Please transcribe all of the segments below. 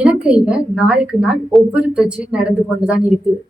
இலங்கையில நாளுக்கு நாள் ஒவ்வொரு பிரச்சனையும் நடந்து கொண்டுதான் இருக்குது.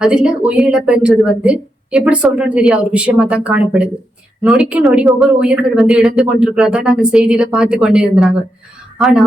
அதுல உயிரிழப்புன்றது வந்து எப்படி சொல்றேன்னு தெரியா ஒரு விஷயமா தான் காணப்படுது. நொடிக்கு நொடி ஒவ்வொரு உயிர்கள் வந்து இழந்து கொண்டிருக்கிறதா நாங்க செய்தியில பார்த்து கொண்டே இருந்தாங்க ஆனா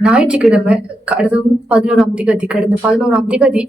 ஞாயிற்றுக்கிழமை கடந்தும் பதினோராம் திகதி கடந்த பதினோராம் திகதி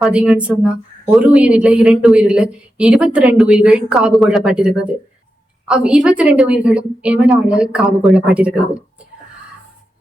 பாத்தீங்கன்னு சொன்னா ஒரு உயிர் இல்லை இரண்டு உயிர் இல்லை இருபத்தி ரெண்டு உயிர்கள் காவு கொள்ளப்பட்டிருக்கிறது. அவ் இருபத்தி ரெண்டு உயிர்களும் எவனால காவு கொள்ளப்பட்டிருக்கிறது.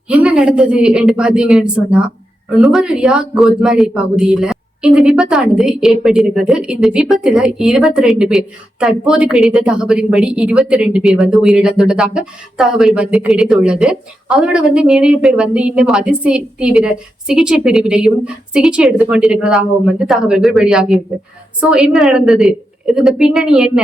என்ன நடந்தது என்று பாத்தீங்கன்னு சொன்னா நுவரெலியா கோத்மலை பகுதியில இந்த விபத்தானது ஏற்பட்டிருக்கிறது. இந்த விபத்துல இருபத்தி ரெண்டு பேர் தற்போது கிடைத்த தகவலின்படி இருபத்தி ரெண்டு பேர் வந்து உயிரிழந்துள்ளதாக தகவல் வந்து கிடைத்துள்ளது. அதோட வந்து நிறைய பேர் வந்து இன்னும் அதிசய தீவிர சிகிச்சை பிரிவிலையும் சிகிச்சை எடுத்துக்கொண்டிருக்கிறதாகவும் வந்து தகவல்கள் வெளியாகியிருக்கு. சோ என்ன நடந்தது? இது இந்த பின்னணி என்ன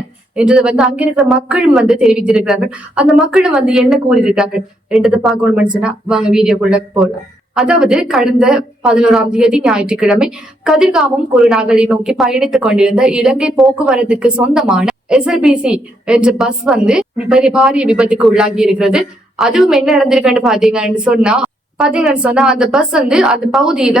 என்றதை வந்து அங்க இருக்கிற மக்களும் வந்து தெரிவித்திருக்கிறார்கள். அந்த மக்களும் வந்து என்ன கூறியிருக்கார்கள் என்றதை பார்க்கணும் சொன்னா வாங்க வீடியோக்குள்ள போகலாம் அதாவது கடந்த பதினோராம் தேதி ஞாயிற்றுக்கிழமை கதிர்காமம் குருநாகலை நோக்கி பயணித்துக் கொண்டிருந்த இலங்கை போக்குவரத்துக்கு சொந்தமான எஸ்எல்பிசி என்ற பஸ் வந்து பெரிய பாரிய விபத்துக்கு உள்ளாகி இருக்கிறது. அதுவும் என்ன நடந்திருக்குன்னு பாத்தீங்கன்னு சொன்னா பாத்தீங்கன்னு சொன்னா அந்த பஸ் வந்து அந்த பகுதியில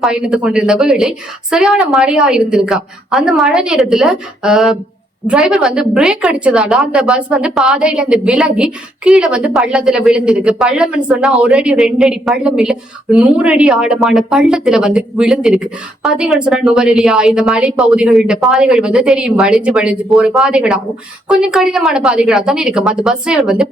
பயணித்து கொண்டிருந்த வேளை சரியான மழையா இருந்திருக்கா அந்த மழை நேரத்துல ஆஹ் டிரைவர் வந்து பிரேக் அடிச்சதால அந்த பஸ் வந்து பாதையில இருந்து விலகி கீழே வந்து பள்ளத்துல விழுந்திருக்கு. பள்ளம்னு சொன்னா ஒரு அடி ரெண்டு அடி பள்ளம் இல்ல நூறு அடி ஆழமான பள்ளத்துல வந்து விழுந்திருக்கு. பாத்தீங்கன்னு சொன்னா நுவரெலியா இந்த மலை பகுதிகள் இந்த பாதைகள் வந்து தெரியும். வளைஞ்சு வளைஞ்சு போற பாதைகளாகவும் கொஞ்சம் கடினமான பாதைகளா தான் இருக்கும் அந்த பஸ் டிரைவர் வந்து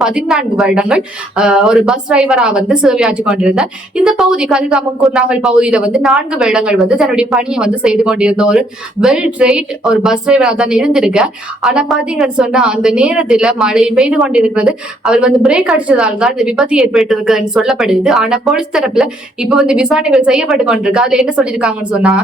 பதினான்கு வருடங்கள் ஆஹ், ஒரு பஸ் டிரைவரா வந்து சேவையாற்றி கொண்டிருந்தார். இந்த பகுதி கதிர்காமம் குர்நாகல் பகுதியில வந்து நான்கு வருடங்கள் வந்து தன்னுடைய பணியை வந்து செய்து கொண்டிருந்த ஒரு வெல் ட்ரெய்ட் ஒரு பஸ் டிரைவரா தான் இருந்திருக்க ஆனா பாத்தீங்கன்னு சொன்னா அந்த நேரத்துல மழை பெய்து கொண்டிருக்கிறது அவர் வந்து பிரேக் அடிச்சதால் தான் இந்த விபத்து ஏற்பட்டிருக்குன்னு சொல்லப்படுது. ஆனா போலீஸ் தரப்புல இப்ப வந்து விசாரணைகள் செய்யப்பட்டு கொண்டிருக்கு. அதுல என்ன சொல்லியிருக்காங்கன்னு சொன்னா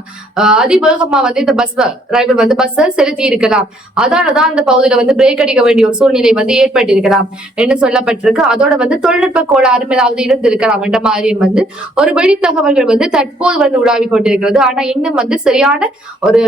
அதிவேகமா வந்து இந்த பஸ் டிரைவர் வந்து பஸ்ஸை செலுத்தி இருக்கலாம். அதனாலதான் அந்த பகுதியில வந்து பிரேக் அடிக்க வேண்டிய ஒரு சூழ்நிலை வந்து ஏற்பட்டிருக்கலாம் என்று சொல்லப்பட்டிருக்கு. அதோட வந்து தொழில்நுட்ப கோளாறும் ஏதாவது இருந்திருக்கலாம் என்ற மாதிரியும் வந்து ஒரு வெளி தகவல்கள் வந்து தற்போது வந்து உலாவி கொண்டிருக்கிறது. ஆனா இன்னும் வந்து சரியான ஒரு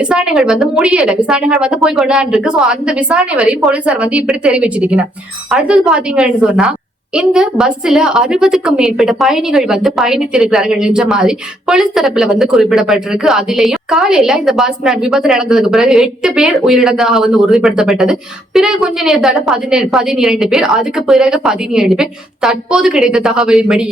விசாரணைகள் வந்து முடியல. விசாரணைகள் வந்து போய் கொண்டுதான் இருக்கு. சோ அந்த விசாரணை வரையும் போலீசார் வந்து இப்படி தெரிவிச்சிருக்கீங்க அடுத்தது பாத்தீங்கன்னு சொன்னா இந்த பஸ்ல அறுபதுக்கும் மேற்பட்ட பயணிகள் வந்து பயணித்திருக்கிறார்கள் என்ற மாதிரி போலீஸ் தரப்புல வந்து குறிப்பிடப்பட்டிருக்கு. அதிலேயும் காலையில இந்த பஸ் விபத்து நடந்ததுக்கு பிறகு எட்டு பேர் உயிரிழந்ததாக வந்து உறுதிப்படுத்தப்பட்டது. பிறகு கொஞ்ச நேரத்தால பதினேழு பதினிரண்டு பேர் அதுக்கு பிறகு பதினேழு பேர் தற்போது கிடைத்த தகவலின்படி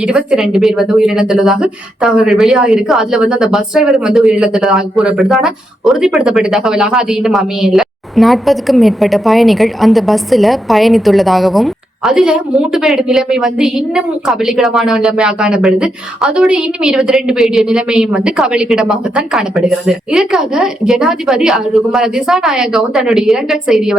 இருபத்தி ரெண்டு பேர் வந்து உயிரிழந்துள்ளதாக தகவல்கள் வெளியாகிருக்கு அதுல வந்து அந்த பஸ் டிரைவர் வந்து உயிரிழந்துள்ளதாக கூறப்படுது. ஆனா உறுதிப்படுத்தப்பட்ட தகவலாக அது இன்னும் அமையல. நாற்பதுக்கும் மேற்பட்ட பயணிகள் அந்த பஸ்ஸில் பயணித்துள்ளதாகவும் அதுல மூன்று பேருடைய நிலைமை வந்து இன்னும் கவலைக்கிடமான நிலைமையாக காணப்படுது. அதோட இன்னும் இருபத்தி ரெண்டு பேருடைய நிலைமையும் வந்து கவலைக்கிடமாகத்தான் காணப்படுகிறது. இதற்காக ஜனாதிபதி குமார திசாநாயகவும் தன்னுடைய இரங்கல் செய்தியை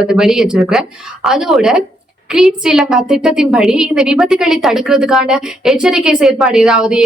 வந்து வெளியேற்றிருக்கிறார் அதோட கிரீட் ஸ்ரீலங்கா திட்டத்தின்படி இந்த விபத்துகளை தடுக்கிறதுக்கான எச்சரிக்கை செயற்பாடு ஏதாவது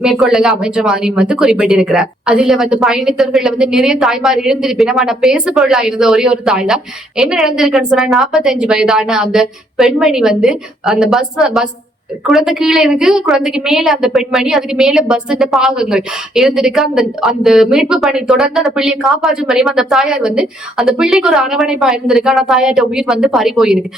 மேற்கொள்ளுங்க மேற்கொள்ளலாம் மாதிரியும் வந்து குறிப்பிட்டிருக்கிறார். அதுல வந்து பயணித்தவர்கள்ல வந்து நிறைய தாய்மார் இருந்திருப்பினும் ஆனா பேசு பொருளா இருந்த ஒரே ஒரு தாய் தான் என்ன நடந்திருக்குன்னு சொன்னா நாற்பத்தஞ்சு வயதான அந்த பெண்மணி வந்து அந்த பஸ் பஸ் குழந்தை கீழே இருக்கு குழந்தைக்கு மேல அந்த பெண்மணி அதுக்கு மேல பஸ் பாகங்கள் இருந்திருக்கு. அந்த அந்த மீட்பு பணி தொடர்ந்து அந்த பிள்ளையை காப்பாற்றும் வரையும் அந்த தாயார் வந்து அந்த பிள்ளைக்கு ஒரு அரவணைப்பா இருந்திருக்கு. ஆனா தாயார்ட்ட உயிர் வந்து பறி போயிருக்கு.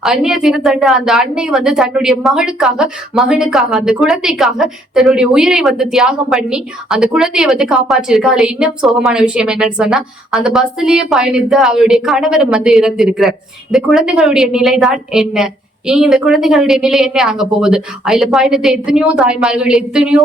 அந்நிய திருத்தண்ட அந்த அன்னை வந்து தன்னுடைய மகளுக்காக மகனுக்காக அந்த குழந்தைக்காக தன்னுடைய உயிரை வந்து தியாகம் பண்ணி அந்த குழந்தையை வந்து காப்பாற்றிருக்கு அதுல இன்னும் சோகமான விஷயம் என்னன்னு சொன்னா அந்த பஸ்லயே பயணித்து அவருடைய கணவரும் வந்து இறந்திருக்கிறார். இந்த குழந்தைகளுடைய நிலைதான் என்ன? இந்த குழந்தைகளுடைய நிலை என்ன ஆக போகுது? அதுல பயணத்தை எத்தனையோ தாய்மார்கள் எத்தனையோ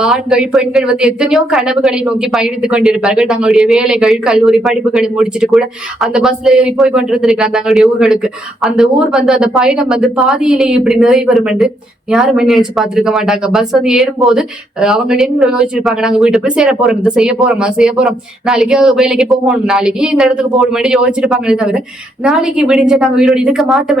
ஆண்கள் பெண்கள் வந்து எத்தனையோ கனவுகளை நோக்கி பயணித்துக் கொண்டிருப்பார்கள். தங்களுடைய வேலைகள் கல்லூரி படிப்புகளை முடிச்சிட்டு கூட அந்த பஸ்ல ஏறி போய் கொண்டிருந்திருக்கிறார் தங்களுடைய ஊர்களுக்கு. அந்த ஊர் வந்து அந்த பயணம் வந்து பாதியிலேயே இப்படி நிறைவரும் என்று யாரும் நினைச்சு பார்த்திருக்க மாட்டாங்க. பஸ் வந்து ஏறும்போது அஹ், அவங்க நின்று யோசிச்சிருப்பாங்க. நாங்க வீட்டை போய் சேர போறோம் இதை செய்ய போறோம் அதை செய்ய போறோம். நாளைக்கு வேலைக்கு போகணும் நாளைக்கு இந்த இடத்துக்கு போகணும் யோசிச்சிருப்பாங்களே தவிர நாளைக்கு விடிஞ்ச நாங்க வீடோடு இருக்க மாட்டோம்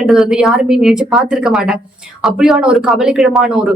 என்றது வந்து யாருமே நினைச்சு பார்த்திருக்க மாட்டேன். அப்படியான ஒரு கவலைக்கிடமான ஒரு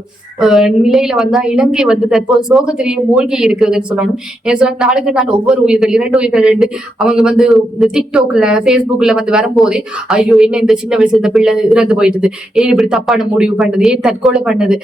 நிலையில வந்தா இலங்கை வந்து தற்போது சோகத்திலேயே மூழ்கி இருக்கிறதுன்னு சொல்லணும். ஏன் நாளுக்கு நாள் ஒவ்வொரு உயிர்கள் இரண்டு உயிர்கள் ரெண்டு அவங்க வந்து இந்த டிக்டாக்ல ஃபேஸ்புக்ல வந்து வரும்போதே ஐயோ என்ன இந்த சின்ன வயசுல இந்த பிள்ளை இறந்து போயிட்டது? ஏன் இப்படி தப்பான முடிவு பண்ணது? ஏன் தற்கொலை பண்ணது?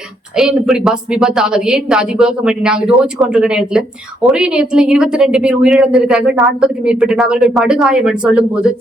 ஏன் இப்படி பஸ் விபத்து ஆகுது ஏன் இந்த அதிவேகம் பண்ணி நாங்க யோசிச்சு கொண்டிருக்க நேரத்துல ஒரே நேரத்துல இருபத்தி ரெண்டு பேர் உயிரிழந்திருக்காங்க நாற்பதுக்கு மேற்பட்ட நபர்கள் படுகாயம் சொல்லும் போது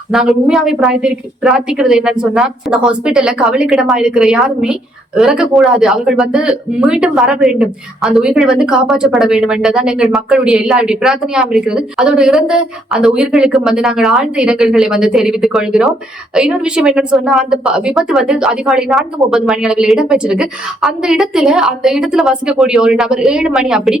நாங்கள் உண்மையாவே பிரார்த்தி பிரார்த்திக்கிறது என்னன்னு சொன்னா இந்த ஹாஸ்பிட்டல் ஹாஸ்பிட்டல்ல கவலைக்கிடமா இருக்கிற யாருமே இறக்கக்கூடாது. அவர்கள் வந்து மீண்டும் வர வேண்டும். அந்த உயிர்கள் வந்து காப்பாற்றப்பட வேண்டும் என்றுதான் எங்கள் மக்களுடைய எல்லாருடைய பிரார்த்தனையாகவும் இருக்கிறது. அதோடு இறந்த அந்த உயிர்களுக்கும் வந்து நாங்கள் ஆழ்ந்த இரங்கல்களை வந்து தெரிவித்துக் கொள்கிறோம். இன்னொரு விஷயம் என்னன்னு சொன்னா அந்த விபத்து வந்து அதிகாலை நான்கு முப்பது மணி அளவில் இடம்பெற்றிருக்கு. அந்த இடத்துல அந்த இடத்துல வசிக்கக்கூடிய ஒரு நபர் ஏழு மணி அப்படி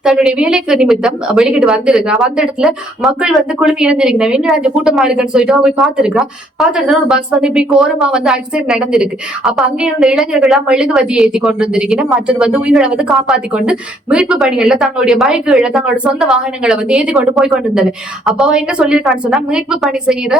தன்னுடைய வேலைக்கு நிமித்தம் வெளிக்கிட்டு வந்திருக்கிறார். வந்த இடத்துல மக்கள் வந்து குழுமி இருந்திருக்கிறார் என்ன அந்த கூட்டமா இருக்குன்னு சொல்லிட்டு அவங்க பார்த்திருக்கா பார்த்த இடத்துல ஒரு பஸ் வந்து இப்படி கோரமா வந்து ஆக்சிடென்ட் நடந்திருக்கு. அப்ப அங்கே இருந்த இளைஞர்கள் எல்லாம் மெழுகுவதி ஏற்றி கொண்டு மற்றது வந்து உயிர்களை வந்து காப்பாத்தி கொண்டு மீட்பு பணிகள்ல தங்களுடைய பைக்குகள்ல தங்களோட சொந்த வாகனங்களை வந்து ஏற்றி கொண்டு போய் கொண்டு அப்போ என்ன சொல்லியிருக்கான்னு சொன்னா மீட்பு பணி செய்யற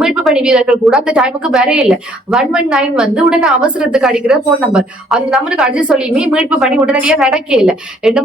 மீட்பு பணி வீரர்கள் கூட அந்த டைமுக்கு வரவே ஒன் ஒன் நைன் வந்து உடனே அவசரத்துக்கு அடிக்கிற போன் நம்பர் அந்த நம்பருக்கு அடிச்சு சொல்லியுமே மீட்பு பணி உடனடியா நடக்க இல்லை.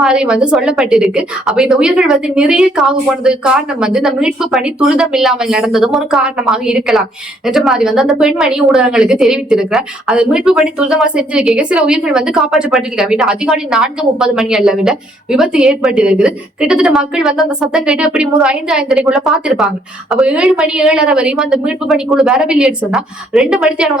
மாதிரி வந்து சொல்லப்பட்டிருக்கு. அப்ப இந்த உயிர்கள் வந்து நிறைய காவு போனதுக்கு காரணம் வந்து இந்த மீட்பு பணி துரிதம் இல்லாமல் நடந்ததும் ஒரு காரணமாக இருக்கலாம். என்ற மாதிரி வந்து அந்த பெண்மணி ஊடகங்களுக்கு தெரிவித்திருக்கிறார். அது மீட்பு பணி துரிதமா செஞ்சிருக்கீங்க சில உயிர்கள் வந்து காப்பாற்றப்பட்டிருக்க விட அதிகாலை நான்கு முப்பது மணி அல்ல விட விபத்து ஏற்பட்டிருக்குது. கிட்டத்தட்ட மக்கள் வந்து அந்த சத்தம் கேட்டு எப்படி மூணு ஐந்து ஐந்தரைக்குள்ள பார்த்திருப்பாங்க. அப்ப ஏழு மணி ஏழரை வரையும் அந்த மீட்பு பணிக்குள்ள வரவில்லைன்னு சொன்னா ரெண்டு மணி நேரம்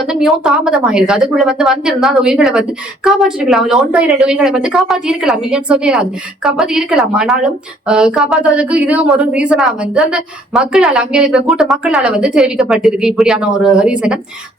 வந்து மிகவும் தாமதமாயிருக்கு அதுக்குள்ள வந்து வந்திருந்தா அந்த உயிர்களை வந்து காப்பாற்றிருக்கலாம். இல்ல ஒன்றோ இரண்டு உயிர்களை வந்து காப்பாத்தி இருக்கலாம் இல்லைன்னு சொல்லிடாது. காப்பாத்தி இருக்கலாம். ஆனாலும் ஆஹ் காப்பாத்துவதற்கு இதுவும் ஒரு ரீசனா வந்து அந்த மக்களால் அங்கே இருக்கிற கூட்ட மக்களால வந்து தெரிவிக்கப்பட்டிருக்கு. இப்படியான ஒரு ரீசன்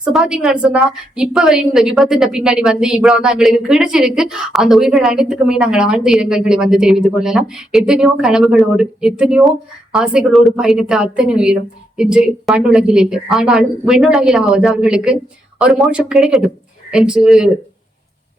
சோ பாத்தீங்கன்னு சொன்னா இப்ப வரையும் இந்த விபத்தின் பின்னாடி வந்து இவ்வளவு தான் எங்களுக்கு கிடைச்சிருக்கு. அந்த உயிர்கள் அனைத்துக்குமே நாங்கள் ஆழ்ந்த இரங்கல்களை வந்து தெரிவித்துக் கொள்ளலாம். எத்தனையோ கனவுகளோடு எத்தனையோ ஆசைகளோடு பயணித்த அத்தனை உயிரும் இன்று மண்ணுலகில் இல்லை. ஆனாலும் விண்ணுலகிலாவது அவர்களுக்கு ஒரு மோட்சம் கிடைக்கட்டும் என்று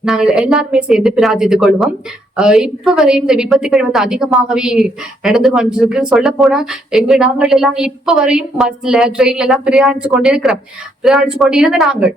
நாங்கள் எல்லாருமே சேர்ந்து பிரார்த்தித்துக் கொள்வோம். அஹ் இப்ப வரை இந்த விபத்துகள் வந்து அதிகமாகவே நடந்து கொண்டிருக்கு. சொல்ல போனா எங்க நாங்கள் எல்லாம் இப்ப வரையும் பஸ்ல ட்ரெயின்ல எல்லாம் பிரயாணிச்சு கொண்டிருக்கிறோம். பிரயாணிச்சு கொண்டிருந்த நாங்கள்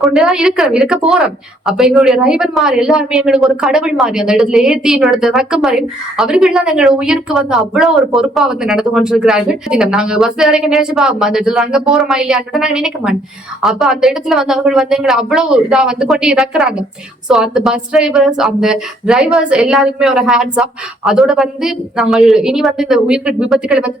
கொண்டுதான் இருக்கிறோம் இருக்க போறோம். அப்ப எங்களுடைய டிரைவர்மார் எல்லாருமே எங்களுக்கு ஒரு கடவுள் மாதிரி அந்த இடத்துல ஏத்தி என்னோட ரக்கம் வரையும் அவர்கள் தான் எங்களோட உயிருக்கு வந்து அவ்வளவு ஒரு பொறுப்பா வந்து நடந்து கொண்டிருக்கிறார்கள். நாங்க பஸ்ல இறங்கி நினைச்சு பாப்போம் அந்த இடத்துல அங்க போறோமா இல்லையான்னு நாங்க நினைக்க மாட்டோம். அப்ப அந்த இடத்துல வந்து அவர்கள் வந்து எங்களை அவ்வளவு இதா வந்து கொண்டு இறக்குறாங்க. சோ அந்த பஸ் டிரைவர்ஸ் அந்த டிரைவர்ஸ் எல்லாருக்குமே ஒரு ஹேண்ட்ஸ் அப் அதோட வந்து நாங்கள் இனி வந்து இந்த உயிர் விபத்துகளை வந்து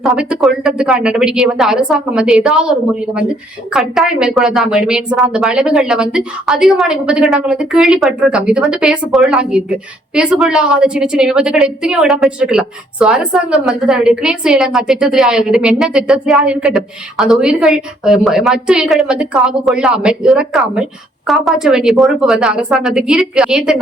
தவிர்த்து கொள்றதுக்கான நடவடிக்கையை வந்து அரசாங்கம் வந்து ஏதாவது ஒரு முறையில வந்து கட்டாயம் மேற்கொள்ளதான் வேணும் சொன்னா அந்த வளைவுகள்ல வந்து அதிகமான விபத்துகள் நாங்கள் வந்து கேள்விப்பட்டிருக்கோம். இது வந்து பேசு பொருளாகி இருக்கு. பேசு பொருளாகாத சின்ன சின்ன விபத்துகள் எத்தனையோ இடம் பெற்றிருக்கலாம். சோ அரசாங்கம் வந்து தன்னுடைய கிளீன் ஸ்ரீலங்கா திட்டத்திலேயா இருக்கட்டும் என்ன திட்டத்திலேயா இருக்கட்டும் அந்த உயிர்கள் அஹ், மற்ற உயிர்களும் வந்து காவு கொள்ளாமல் இறக்காமல் காப்பாற்ற வேண்டிய பொறுப்பு வந்து அரசாங்கத்துக்கு இருக்கு. ஏத்த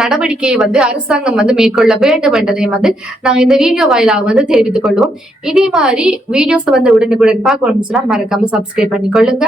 நடவடிக்கையை வந்து அரசாங்கம் வந்து மேற்கொள்ள வேண்டும் என்றதையும் வந்து நாங்க இந்த வீடியோ வாயிலாக வந்து தெரிவித்துக் கொள்வோம். இதே மாதிரி வீடியோஸ் வந்து உடனுக்குடன் பார்க்கணும் மறக்காம சப்ஸ்கிரைப் பண்ணி கொள்ளுங்க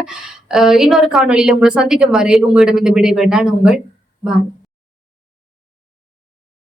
இன்னொரு காணொலியில உங்களை சந்திக்கும் வரையில் உங்களிடம் இந்த விடை வேண்டாம். உங்கள் பாய்